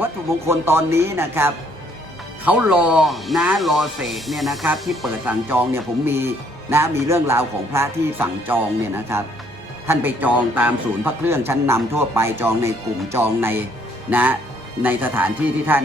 วัตถุมงคลตอนนี้นะครับเขารอนะรอเสกเนี่ยนะครับ ที่เปิดสั่งจองเนี่ยผมมีนะมีเรื่องราวของพระที่สั่งจองเนี่ยนะครับ ท่านไปจองตามศูนย์พระเครื่องชั้นนำทั่วไปจองในกลุ่มจองในนะในสถานที่ที่ท่าน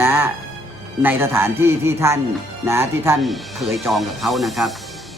นะในสถานที่ที่ท่านนะที่ท่านเคยจองกับเขานะครับ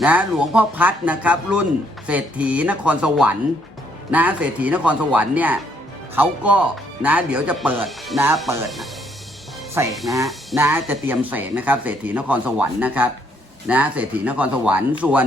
นะหลวงพ่อพัดนะครับ รุ่นเศรษฐีนครสวรรค์ นะเศรษฐีนครสวรรค์เนี่ยเขาก็นะเดี๋ยวจะเปิดนะเปิดเสกนะฮะนะจะเตรียมเสกนะครับ เศรษฐีนครสวรรค์นะครับนะเศรษฐีนครสวรรค์ส่วน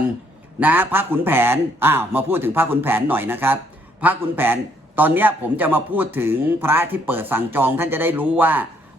นะพระขุนแผนอ้าวมาพูดถึงพระขุนแผนหน่อยนะครับ พระขุนแผนตอนนี้ผมจะมาพูดถึงพระที่เปิดสั่งจองท่านจะได้รู้ว่า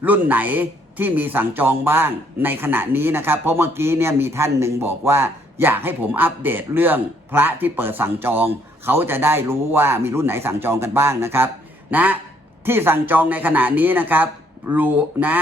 รุ่นไหนที่มีสั่งจองบ้างในขณะนี้นะครับ เพราะเมื่อกี้เนี่ยมีท่านหนึ่งบอกว่า อยากให้ผมอัปเดตเรื่องพระที่เปิดสั่งจอง เขาจะได้รู้ว่ามีรุ่นไหนสั่งจองกันบ้างนะครับ นะที่สั่งจองในขณะนี้นะครับรูนะ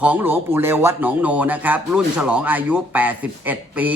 ของหลวงปู่เลววัดหนองโนนะครับ รุ่นฉลองอายุ 81 ปี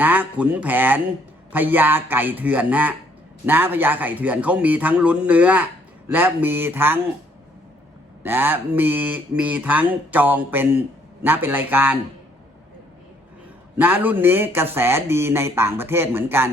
นะขุนแผนพญาไก่เถื่อนนะนะพญาไก่เถื่อนเขามีทั้งลุ้นเนื้อ และมีทั้งนะมีมีทั้งจองเป็นนะเป็นรายการ นะรุ่นนี้กระแสดีในต่างประเทศเหมือนกัน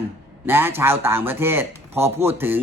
นะชาวต่างประเทศพอพูดถึง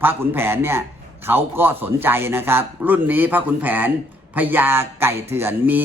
พระขุนแผนเนี่ยเขาก็สนใจนะครับ รุ่นนี้พระขุนแผนพญาไก่เถื่อนมี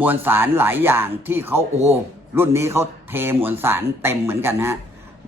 มวลสารหลายอย่างที่เขาโอ้รุ่นนี้เขาเทมวลสารเต็มเหมือนกันฮะ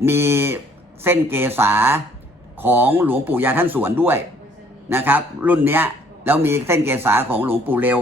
มีเส้นเกษาของหลวงปู่ยาท่านสวนด้วยนะครับ รุ่นเนี้ยแล้วมีเส้นเกษาของหลวงปู่เร็ว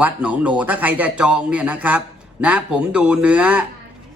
วัดหนองโนถ้าใครจะจองเนี่ยนะครับ นะผมดูเนื้อ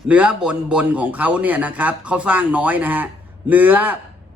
เนื้อบนบนของเขาเนี่ยนะครับเขาสร้างน้อยนะฮะเนื้อ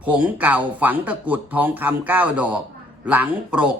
ผงเก่าฝังตะกุดทองคำเก้าดอก หลังปรก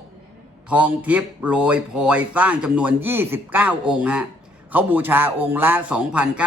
ทองทิพย์โรยพลอยสร้างจำนวน 29 องค์ฮะเขาบูชาองค์ละ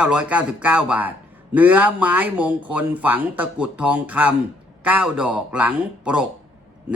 2,999 บาท เนื้อไม้มงคลฝังตะกุดทองคำ9ดอกหลังปรก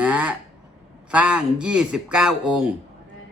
นะสร้าง 29 องค์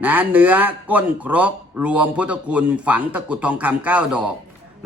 นะเนื้อก้นครกรวมพุทธคุณฝังตะกุดทองคำเก้าดอก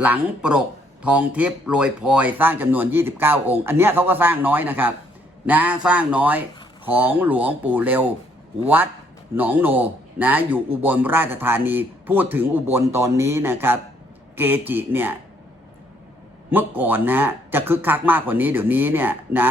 หลังปรกทองทิพย์โรยพลอยสร้างจำนวน 29 องค์ อันเนี้ยเขาก็สร้างน้อยนะครับ นะสร้างน้อยของหลวงปู่เร็ว วัดหนองโนนะอยู่อุบลราชธานี พูดถึงอุบลตอนนี้นะครับ เกจิเนี่ยเมื่อก่อนนะฮะจะคึกคักมากกว่านี้เดี๋ยวนี้เนี่ยนะ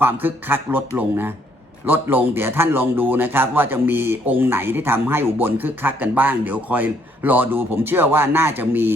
ความคึกคักลดลงนะ ลดลงเดี๋ยวท่านลองดูนะครับ ว่าจะมีองค์ไหนที่ทำให้อุบลคึกคักกันบ้าง เดี๋ยวคอยรอดูผมเชื่อว่าน่าจะมี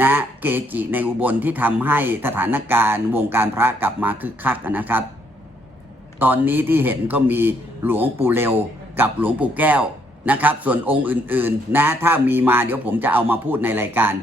นะเกจิในอุบลที่ทำให้สถานการณ์วงการพระกลับมาคึกคักนะครับ ตอนนี้ที่เห็นก็มีหลวงปู่เร็วกับหลวงปู่แก้วนะครับ ส่วนองค์อื่นๆ นะถ้ามีมาเดี๋ยวผมจะเอามาพูดในรายการ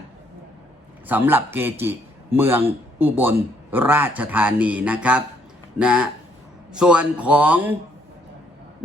สำหรับเกจิเมืองอุบลราชธานีนะครับนะส่วนของ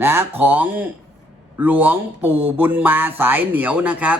นะของหลวงปู่บุญมาสายเหนียวนะครับ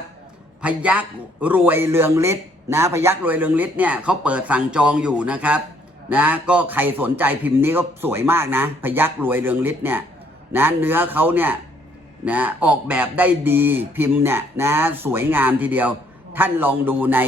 พยักรวยเรืองฤทธิ์ นะพยักรวยเรืองฤทธิ์เนี่ยเขาเปิดสั่งจองอยู่นะครับนะก็ใครสนใจพิมพ์นี้ก็สวยมากนะ พยักรวยเรืองฤทธิ์เนี่ยนะเนื้อเขาเนี่ยนะออกแบบได้ดีพิมพ์เนี่ยนะสวยงามทีเดียว ท่านลองดูใน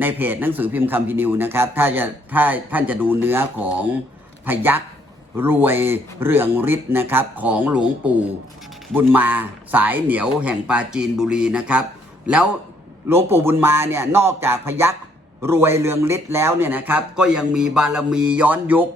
ในเพจหนังสือพิมพ์คัมพินิวนะครับ ถ้าจะถ้าท่านจะดูเนื้อของพยักรวยเรืองฤทธิ์นะครับ ของหลวงปู่บุญมาสายเหนียวแห่งปาจีนบุรีนะครับ แล้ว หลวงปู่บุญมาเนี่ยนอกจากพยักรวยเรืองฤทธิ์แล้วเนี่ยนะครับ ก็ยังมีบารมีย้อนยุค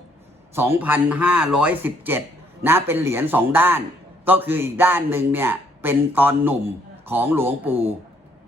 2517 นะเป็นเหรียญสองด้าน ก็คืออีกด้านหนึ่งเนี่ยเป็นตอนหนุ่มของหลวงปู่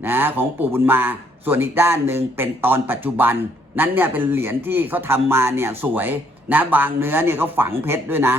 นะของปู่บุญมา ส่วนอีกด้านหนึ่งเป็นตอนปัจจุบัน นั้นเนี่ยเป็นเหรียญที่เขาทำมาเนี่ยสวยนะบางเนื้อเนี่ยเขาฝังเพชรด้วยนะ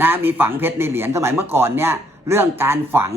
นะมีฝังเพชรในเหรียญสมัยเมื่อก่อนเนี่ยเรื่องการฝัง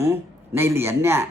ในเหรียญเนี่ย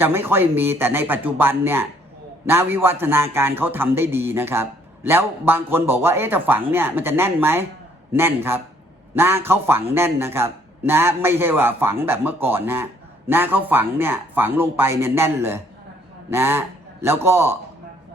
จะไม่ค่อยมีแต่ในปัจจุบันเนี่ยนะวิวัฒนาการเขาทำได้ดีนะครับ แล้วบางคนบอกว่าเอ๊ะถ้าฝังเนี่ยมันจะแน่นไหมแน่นครับ นะเขาฝังแน่นนะครับ นะ ไม่ใช่ว่าฝังแบบเมื่อก่อนนะนะเขาฝังเนี่ยฝังลงไปเนี่ยแน่นเลย นะ แล้วก็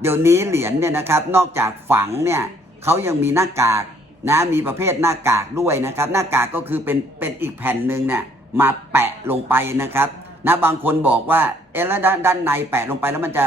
เดี๋ยวนี้เหรียญเนี่ยนะครับ นอกจากฝังเนี่ยเขายังมีหน้ากากนะมีประเภทหน้ากากด้วยนะครับ หน้ากากก็คือเป็นเป็นอีกแผ่นหนึ่งเนี่ยมาแปะลงไปนะครับ นะบางคนบอกว่า เอ๊ะแล้วด้านด้านในแปะลงไปแล้วมันจะ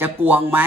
จะกวงไหม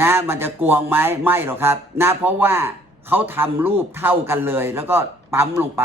นะ มันจะกวงไหมไม่หรอกครับนะเพราะว่าเขาทำรูปเท่ากันเลย แล้วก็ปั๊มลงไป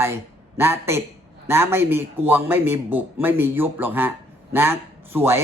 นะติดนะไม่มีกวงไม่มีบุบไม่มียุบหรอกฮะนะสวย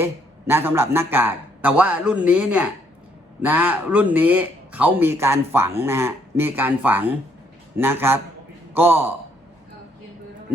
นะสำหรับหน้ากาก แต่ว่ารุ่นนี้เนี่ยนะรุ่นนี้เขามีการฝังนะฮะมีการฝังนะครับ ก็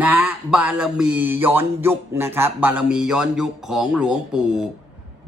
นะบารมีย้อนยุคนะครับ บารมีย้อนยุคของหลวงปู่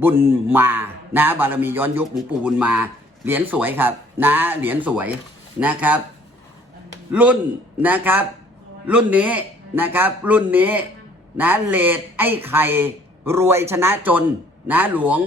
บุญมานะ บารมีย้อนยุคของปู่บุญมา เหรียญสวยครับ นะเหรียญสวยนะครับ รุ่นนะครับ รุ่นนี้นะครับ รุ่นนี้นะเลดไอ้ไข่รวยชนะจน นะหลวง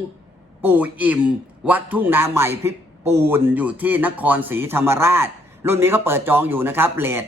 ปู่อิ่ม วัดทุ่งนาใหม่พิปูนอยู่ที่นครศรีธรรมราช รุ่นนี้เขาเปิดจองอยู่นะครับเลด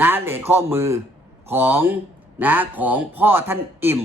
นะเลดข้อมือ ของนะของพ่อท่านอิ่ม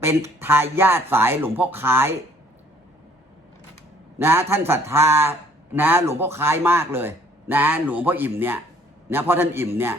เป็นทายาทสายหลวงพ่อคล้ายนะท่านศรัทธานะหลวงพ่อคล้ายมากเลย นะหลวงพ่ออิ่มเนี่ยนะพ่อท่านอิ่มเนี่ย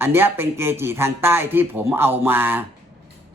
อันเนี้ยเป็นเกจิทางใต้ที่ผมเอามา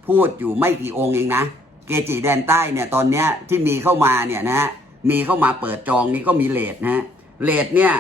พูดอยู่ไม่กี่องค์เองนะ เกจิแดนใต้เนี่ยตอนเนี้ยที่มีเข้ามาเนี่ยนะฮะมีเข้ามาเปิดจองนี่ก็มีเลทนะฮะเลทเนี่ย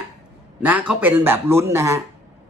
นะเขาเป็นแบบลุ้นนะฮะ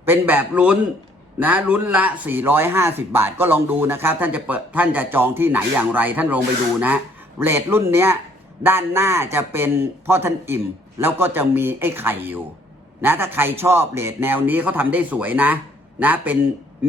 เป็นแบบลุ้น นะลุ้นละ 450 บาทก็ลองดูนะครับ ท่านจะเปิดท่านจะจองที่ไหนอย่างไร ท่านลองไปดูนะฮะเลทรุ่นเนี้ยด้านหน้าจะเป็นพ่อท่านอิ่ม แล้วก็จะมีไอ้ไข่อยู่นะถ้าใครชอบเลดแนวนี้เขาทำได้สวยนะนะเป็น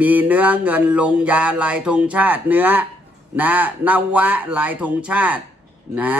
มีเนื้อเงินลงยาลายธงชาติเนื้อนะนวะลายธงชาตินะ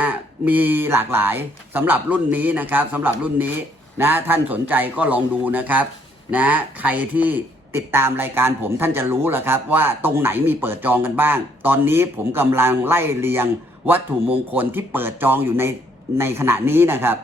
มีหลากหลายสำหรับรุ่นนี้นะครับสำหรับรุ่นนี้นะท่านสนใจก็ลองดูนะครับนะใครที่ ติดตามรายการผมท่านจะรู้แล้วครับ ว่าตรงไหนมีเปิดจองกันบ้าง ตอนนี้ผมกำลังไล่เรียงวัตถุมงคลที่เปิดจองอยู่ในในขณะนี้นะครับ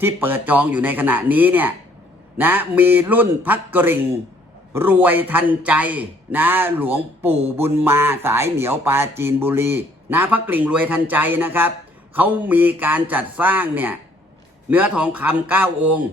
ที่เปิดจองอยู่ในขณะนี้เนี่ยนะมีรุ่นพักกริ่งรวยทันใจนะหลวงปู่บุญมาสายเหนียวปาจีนบุรีนะพระกริ่งรวยทันใจนะครับเขามีการจัดสร้างเนี่ยเนื้อทองคำเก้าองค์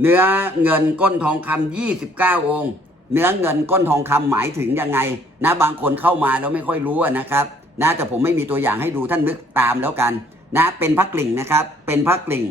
เนื้อเงินก้นทองคำยี่สิบเก้าองค์ เนื้อเงินก้นทองคำหมายถึงยังไงนะบางคนเข้ามาแล้วไม่ค่อยรู้นะครับนะแต่ผมไม่มีตัวอย่างให้ดูท่านนึกตามแล้วกันนะเป็นพระกลิ่งนะครับ เป็นพระกลิ่ง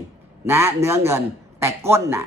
นะเนื้อเงินแต่ก้นน่ะ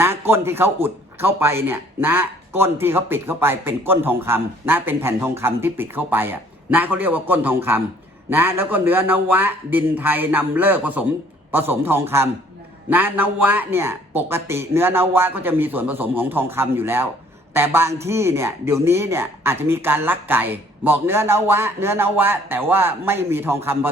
นะก้นที่เขาอุดเข้าไปเนี่ยนะก้นที่เขาปิดเข้าไปเป็นก้นทองคำนะเป็นแผ่นทองคำที่ปิดเข้าไปอะนะเขาเรียกว่าก้นทองคำนะแล้วก็เนื้อนวะดินไทยนำเลิกผสมผสมทองคำนะนวะเนี่ยปกติเนื้อนวะก็จะมีส่วนผสมของทองคำอยู่แล้ว แต่บางที่เนี่ยเดี๋ยวนี้เนี่ยอาจจะมีการลักไก่ บอกเนื้อนวะ เนื้อนวะ แต่ว่าไม่มีทองคำผ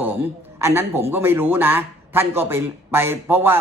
สม อันนั้นผมก็ไม่รู้นะ ท่านก็ไปไป เพราะว่า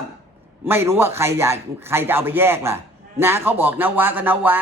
ไม่รู้ว่าใครอยากใครจะเอาไปแยกล่ะ นะเขาบอกนวะก็นวะ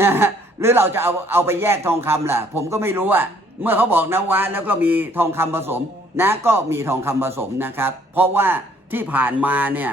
นะหรือเราจะเอาเอาไปแยกทองคำล่ะ ผมก็ไม่รู้อะเมื่อเขาบอกนวะแล้วก็มีทองคำผสม นะก็มีทองคำผสมนะครับ เพราะว่าที่ผ่านมาเนี่ย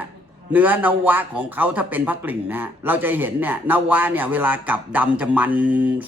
เนื้อนวะของเขาถ้าเป็นพักกลิ่งนะฮะเราจะเห็นเนี่ยนวะเนี่ยเวลากลับดำจะมัน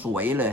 สวยเลย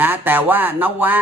นะแต่ว่านวะ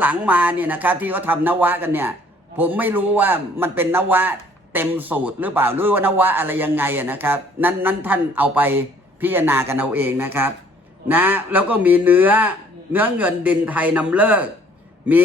หลังๆมาเนี่ยนะครับที่เขาทำนวะกันเนี่ย ผมไม่รู้ว่ามันเป็นนวะเต็มสูตรหรือเปล่าหรือว่านวะอะไรยังไงอะนะครับ นั้นนั้นท่านเอาไปพิจารณากันเอาเองนะครับ นะแล้วก็มีเนื้อเนื้อเงินดินไทยนำเลิก มี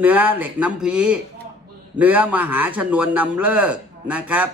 เนื้อเหล็กน้ำพีเนื้อมหาชนวนนำเลิกนะครับ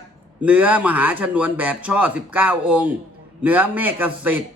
เนื้อมหาชนวนแบบช่อ 19 องค์ เนื้อเมฆสิทธิ์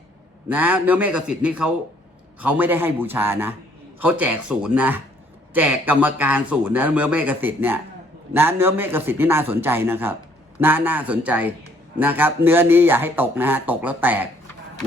นะ เนื้อเมฆสิทธิ์นี่เขาเขาไม่ได้ให้บูชานะเขาแจกศูนย์นะ แจกกรรมการศูนย์นะเนื้อเมฆสิทธิ์เนี่ยนะเนื้อเมฆสิทธิ์นี่น่าสนใจนะครับ น่าน่าสนใจนะครับ เนื้อนี้อย่าให้ตกนะฮะตกแล้วแตก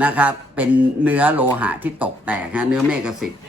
นะครับ เป็นเนื้อโลหะที่ตกแตกฮะเนื้อเมฆสิทธิ์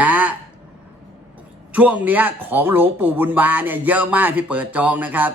นะช่วงเนี้ยของหลวงปู่บุญมาเนี่ยเยอะมากที่เปิดจองนะครับ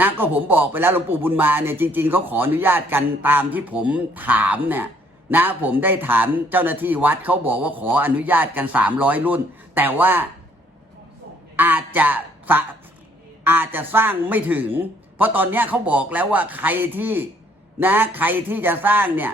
นะก็ผมบอกไปแล้วหลวงปู่บุญมาเนี่ยจริง ๆเขาขออนุญาตกันตามที่ผมถามเนี่ยนะผมได้ถามเจ้าหน้าที่วัดเขาบอกว่าขออนุญาตกัน 300 รุ่น แต่ว่าอาจจะอาจจะสร้างไม่ถึง เพราะตอนนี้เขาบอกแล้วว่าใครที่นะใครที่จะสร้างเนี่ย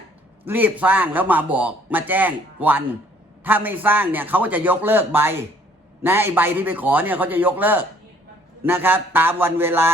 รีบสร้างแล้วมาบอกมาแจ้งวัน ถ้าไม่สร้างเนี่ยเขาก็จะยกเลิกใบ นะไอใบที่ไปขอเนี่ยเขาจะยกเลิกนะครับ ตามวันเวลา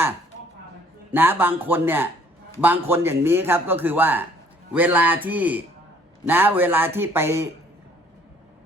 นะบางคนเนี่ยบางคนอย่างนี้ครับก็คือว่าเวลาที่นะเวลาที่ไป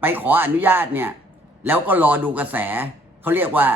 ไปขออนุญาตเนี่ยแล้วก็รอดูกระแสเขาเรียกว่า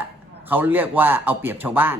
เขาเรียกว่าเอาเปรียบชาวบ้าน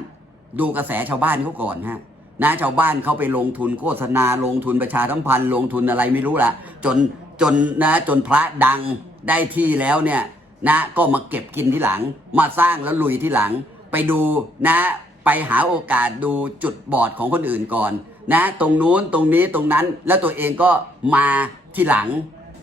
ดูกระแสชาวบ้านเขาก่อนฮะนะชาวบ้านเขาไปลงทุนโฆษณาลงทุนประชาสัมพันธ์ลงทุนอะไรไม่รู้ละจนจนนะจนพระดังได้ที่แล้วเนี่ยนะก็มาเก็บกินที่หลัง มาสร้างแล้วลุยที่หลัง ไปดูนะ ไปหาโอกาสดูจุดบอดของคนอื่นก่อนนะตรงนู้นตรงนี้ตรงนั้นแล้วตัวเองก็มาที่หลัง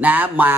นะมา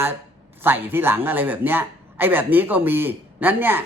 ใส่ที่หลังอะไรแบบเนี้ยไอ้แบบนี้ก็มีนั้นเนี่ย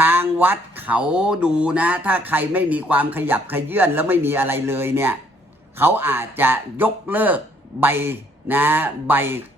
ทางวัดเขาดูนะ ถ้าใครไม่มีความขยับขยื่นแล้วไม่มีอะไรเลยเนี่ยเขาอาจจะยกเลิกใบนะใบ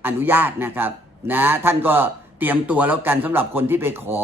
อนุญาตนะครับนะท่านก็เตรียมตัวแล้วกันสำหรับคนที่ไปขอ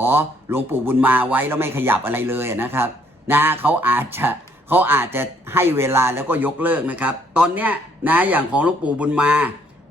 หลวงปู่บุญมาไว้แล้วไม่ขยับอะไรเลยนะครับ นะเขาอาจจะเขาอาจจะให้เวลาแล้วก็ยกเลิกนะครับ ตอนเนี้ยนะอย่างของหลวงปู่บุญมา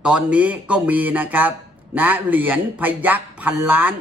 ตอนนี้ก็มีนะครับนะเหรียญพยักพันล้าน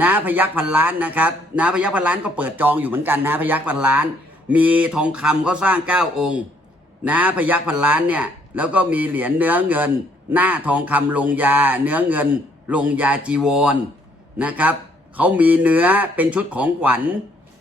นะพยักพันล้านนะครับนะพยักพันล้านก็เปิดจองอยู่เหมือนกันนะพยักพันล้าน มีทองคำก็สร้าง 9 องค์ นะพยักพันล้านเนี่ยแล้วก็มีเหรียญเนื้อเงิน หน้าทองคำลงยา เนื้อเงินลงยาจีวรนะครับเขามีเนื้อเป็นชุดของขวัญ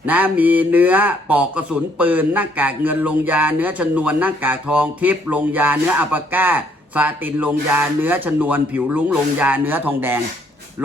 นะมีเนื้อปอกกระสุนปืน หน้ากากเงินลงยา เนื้อชนวนหน้ากากทองทิพลงยาเนื้ออัปาก้าซาตินลงยาเนื้อชนวน ผิวลุ้งลงยาเนื้อทองแดง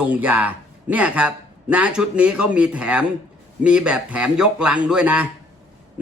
ลงยาเนี่ยครับนะชุดนี้เขามีแถมมีแบบแถมยกลังด้วยนะ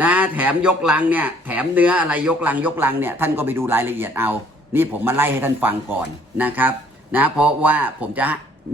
นะแถมยกลังเนี่ยแถมเนื้ออะไรยกลังยกลังเนี่ยท่านก็ไปดูรายละเอียดเอา นี่ผมมาไล่ให้ท่านฟังก่อนนะครับ นะเพราะว่าผมจะ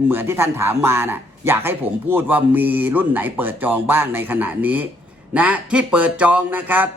เหมือนที่ท่านถามมานะ่ะอยากให้ผมพูดว่ามีรุ่นไหนเปิดจองบ้างในขณะนี้นะที่เปิดจองนะครับ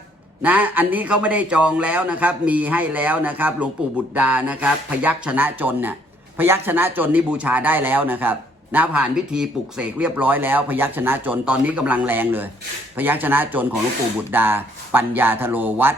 นะอันนี้เขาไม่ได้จองแล้วนะครับ มีให้แล้วนะครับ หลวงปู่บุตรดานะครับ พยักชนะจนเนี่ยพยักชนะจนนี่บูชาได้แล้วนะครับนะผ่านพิธีปลุกเสกเรียบร้อยแล้ว พยักชนะจนตอนนี้กำลังแรงเลย พยักชนะจนของหลวงปู่บุตรดา ปัญญาทโลวัด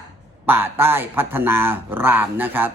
ป่าใต้พัฒนารามนะครับ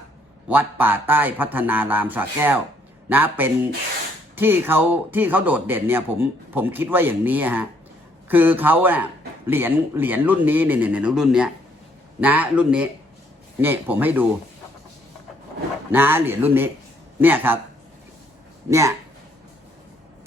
วัดป่าใต้พัฒนารามสระแก้ว นะเป็น ที่เขาที่เขาโดดเด่นเนี่ยผมผมคิดว่าอย่างนี้ฮะคือเขาอะเหรียญเหรียญรุ่นนี้เนี่ยเนี่ยรุ่นเนี้ยนะรุ่นนี้เนี่ยผมให้ดู นะเหรียญรุ่นนี้ เนี่ยครับ เนี่ย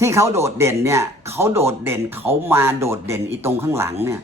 ที่เขาโดดเด่นเนี่ยเขาโดดเด่นเขามาโดดเด่นอีตรงข้างหลังเนี่ย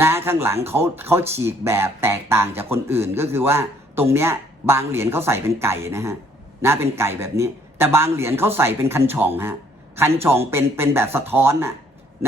นะข้างหลังเขาเขาฉีกแบบแตกต่างจากคนอื่นก็คือว่า ตรงเนี้ย บางเหรียญเขาใส่เป็นไก่นะฮะนะเป็นไก่แบบนี้ แต่บางเหรียญเขาใส่เป็นคันช่องฮะคันช่องเป็นเป็นแบบสะท้อนน่ะ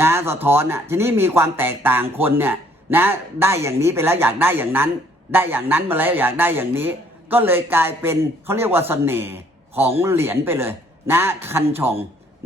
นะสะท้อนน่ะทีนี้มีความแตกต่างคนเนี่ยนะได้อย่างนี้ไปแล้วอยากได้อย่างนั้น ได้อย่างนั้นมาแล้วอยากได้อย่างนี้ ก็เลยกลายเป็นเขาเรียกว่าเสน่ห์ของเหรียญไปเลย นะคันช่อง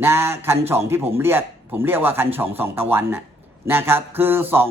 นะคันช่องที่ผมเรียก ผมเรียกว่าคันช่องสองตะวันน่ะนะครับคือส่อง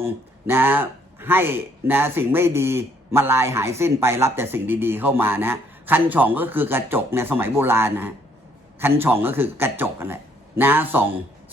นะให้นะสิ่งไม่ดีมาลายหายสิ้นไปรับแต่สิ่งดีๆเข้ามานะคันช่องก็คือกระจกในสมัยโบราณนะ คันช่องก็คือกระจกกันแหละนะส่อง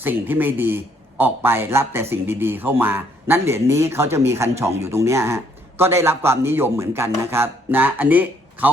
สิ่งที่ไม่ดีออกไปรับแต่สิ่งดีๆเข้ามา นั้นเหรียญนี้เขาจะมีคันช่องอยู่ตรงเนี้ยฮะก็ได้รับความนิยมเหมือนกันนะครับนะอันนี้เขา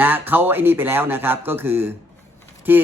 นะเขาไอ้นี่ไปแล้วนะครับก็คือที่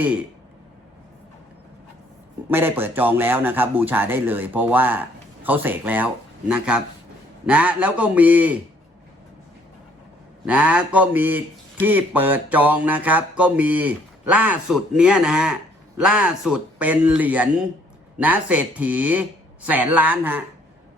ไม่ได้เปิดจองแล้วนะครับ บูชาได้เลย เพราะว่าเขาเสกแล้วนะครับนะแล้วก็มีนะก็มีที่เปิดจองนะครับ ก็มี ล่าสุดเนี้ยนะฮะล่าสุดเป็นเหรียญนะเศรษฐีแสนล้านฮะ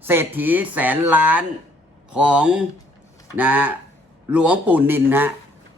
เศรษฐีแสนล้านของนะหลวงปู่นินฮะ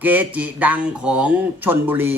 เกจิดังของชนบุรี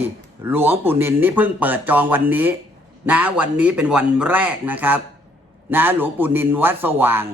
หลวงปู่นินนี่เพิ่งเปิดจองวันนี้ นะวันนี้เป็นวันแรกนะครับ นะหลวงปู่นินวัดสว่าง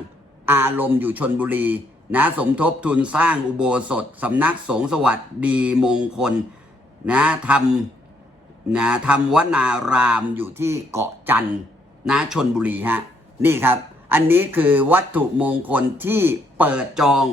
อารมณ์อยู่ชนบุรี นะสมทบทุนสร้างอุโบสถสำนักสงฆ์สวัสดีมงคล นะทำนะทำวนารามอยู่ที่เกาะจันทร์นะชนบุรีฮะนี่ครับ อันนี้คือวัตถุมงคลที่เปิดจอง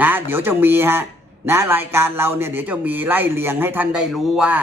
นะเดี๋ยวจะมีฮะนะรายการเราเนี่ยเดี๋ยวจะมีไล่เลียงให้ท่านได้รู้ว่า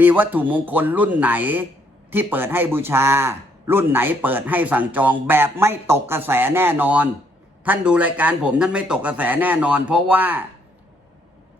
มีวัตถุมงคลรุ่นไหนที่เปิดให้บูชา รุ่นไหนเปิดให้สั่งจองแบบไม่ตกกระแสแน่นอน ท่านดูรายการผมท่านไม่ตกกระแสแน่นอน เพราะว่า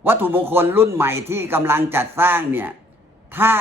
วัตถุมงคลรุ่นใหม่ที่กำลังจัดสร้างเนี่ยถ้า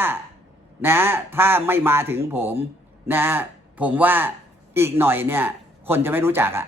นะถ้าไม่มาถึงผมนะผมว่าอีกหน่อยเนี่ย คนจะไม่รู้จักอะ่ะ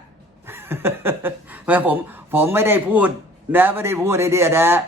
เพราะผมผมไม่ได้พูดนะไม่ได้พูดไอเดียนะ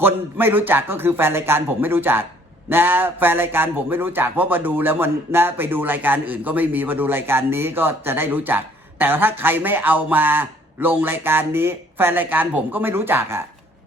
คนไม่รู้จักก็คือแฟนรายการผมไม่รู้จักนะแฟนรายการผมไม่รู้จักเพราะมาดูแล้วมันนะไปดูรายการอื่นก็ไม่มีมาดูรายการนี้ก็จะได้รู้จัก แต่ถ้าใครไม่เอามาลงรายการนี้ แฟนรายการผมก็ไม่รู้จักอะ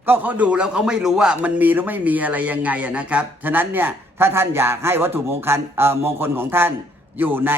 ก็เขาดูแล้วเขาไม่รู้ว่ามันมีหรือไม่มีอะไรยังไงอะนะครับ ฉะนั้นเนี่ยถ้าท่านอยากให้วัตถุมงคลมงคลของท่านอยู่ใน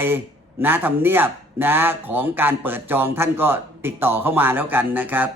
นะทำเนียบนะของการเปิดจองท่านก็ติดต่อเข้ามาแล้วกันนะครับ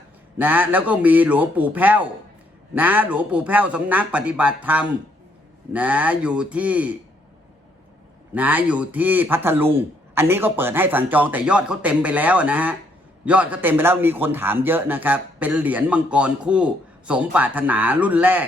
นะแล้วก็มีหลวงปู่แพ้วนะหลวงปู่แพ้วสำนักปฏิบัติธรรมนะอยู่ที่นะอยู่ที่พัทลุง อันนี้ก็เปิดให้สั่งจองแต่ยอดเขาเต็มไปแล้วนะฮะยอดก็เต็มไปแล้วมีคนถามเยอะนะครับ เป็นเหรียญมังกรคู่ สมปรารถนารุ่นแรก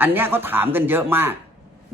อันเนี้ยเขาถามกันเยอะมาก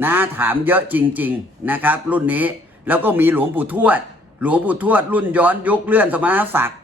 นะถามเยอะจริง ๆนะครับ รุ่นนี้แล้วก็มีหลวงปู่ทวด หลวงปู่ทวด รุ่นย้อนยุคเลื่อนสมณศักดิ์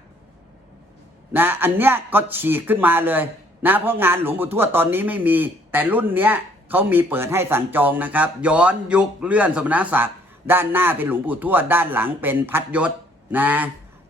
นะอันเนี้ยก็ฉีกขึ้นมาเลยนะเพราะงานหลวงปู่ทวดตอนนี้ไม่มี แต่รุ่นเนี้ยเขามีเปิดให้สั่งจองนะครับ ย้อนยุคเลื่อนสมณศักดิ์ด้านหน้าเป็นหลวงปู่ทวด ด้านหลังเป็นพัดยศนะ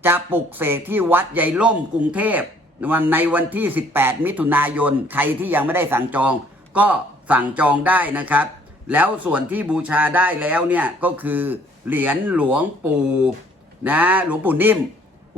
จะปลุกเสกที่วัดใหญ่ล่มกรุงเทพ วันในวันที่ 18 มิถุนายน ใครที่ยังไม่ได้สั่งจอง ก็สั่งจองได้นะครับ แล้วส่วนที่บูชาได้แล้วเนี่ยก็คือเหรียญหลวงปู่นะหลวงปู่นิ่ม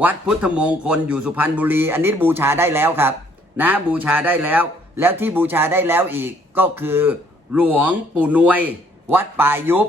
วัดพุทธมงคลอยู่สุพรรณบุรี อันนี้บูชาได้แล้วครับ นะบูชาได้แล้ว แล้วที่บูชาได้แล้วอีกก็คือ หลวงปู่นวย วัดป่ายุบ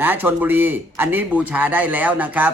นะชนบุรี อันนี้บูชาได้แล้วนะครับ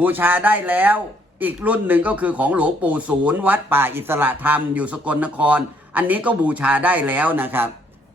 บูชาได้แล้ว อีกรุ่นหนึ่งก็คือของหลวงปู่ศูนย์วัดป่าอิสระธรรมอยู่สกลนคร อันนี้ก็บูชาได้แล้วนะครับ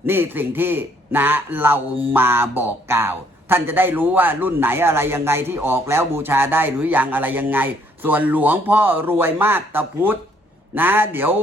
นี่สิ่งที่นะเรามาบอกกล่าว ท่านจะได้รู้ว่ารุ่นไหนอะไรยังไงที่ออกแล้วบูชาได้หรือยังอะไรยังไง ส่วนหลวงพ่อรวยมากตะพุธนะเดี๋ยว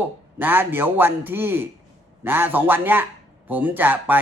นะเดี๋ยววันที่นะสองวันเนี้ยผมจะไป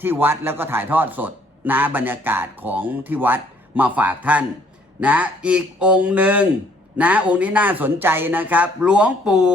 ที่วัดแล้วก็ถ่ายทอดสดนะบรรยากาศของที่วัดมาฝากท่านนะอีกองค์หนึ่ง นะองค์นี้น่าสนใจนะครับ หลวงปู่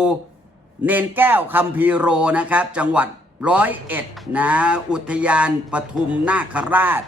เนนแก้วคัมพีโรนะครับ จังหวัดร้อยเอ็ดนะอุทยานปทุมนาคราช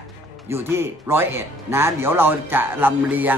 อยู่ที่ร้อยเอ็ดนะ เดี๋ยวเราจะลำเลียง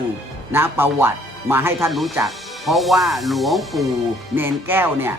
นะประวัติมาให้ท่านรู้จัก เพราะว่าหลวงปู่เนนแก้วเนี่ย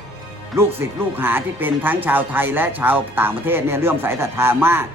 ลูกศิษย์ลูกหาที่เป็นทั้งชาวไทยและชาวต่างประเทศเนี่ยเลื่อมใสศรัทธามาก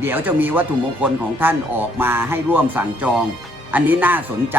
เดี๋ยวจะมีวัตถุมงคลของท่านออกมาให้ร่วมสั่งจอง อันนี้น่าสนใจ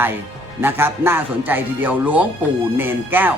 นะครับ น่าสนใจทีเดียวหลวงปู่เนนแก้ว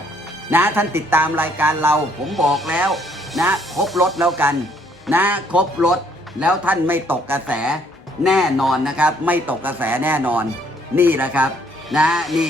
นะท่านติดตามรายการเราผมบอกแล้วนะครบรถแล้วกัน นะครบรถแล้วท่านไม่ตกกระแสแน่นอนนะครับ ไม่ตกกระแสแน่นอน นี่แหละครับ นะนี่